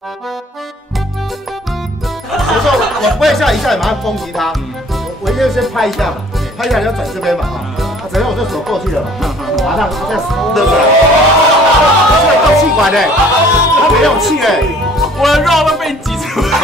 有时候我跪下一下，马上攻击他，我我一定先拍一下嘛，拍一下你要转这边嘛，啊，只要我这手过去了嘛，马上这样勒过来，这个到气管嘞，他没有气哎，我的肉会被你挤出来。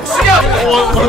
是要我我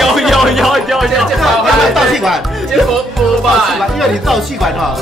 有有有有有，慢慢倒气管，结果不倒气管，因为你倒气管哈，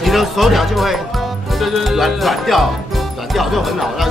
你的手脚就会对对对软软掉，软掉就很好，那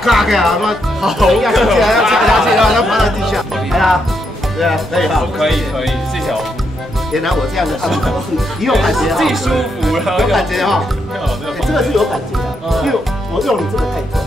嘎开啊，妈好要起来，要掐下去，然后要爬到地下，哎呀，对啊，可以哈，可以可以，谢谢我。原来我这样的按摩是你有感觉啊，自己舒服了，有感觉哈，哎这个是有感觉的，因为我用你这个太重，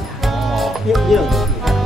因为你有你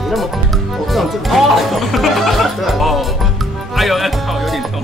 那么我用这个太重，对，哦，哎呦，好有点痛。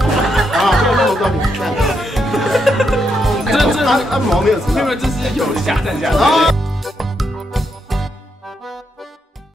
按按摩没有什么因。为这是有下站下来。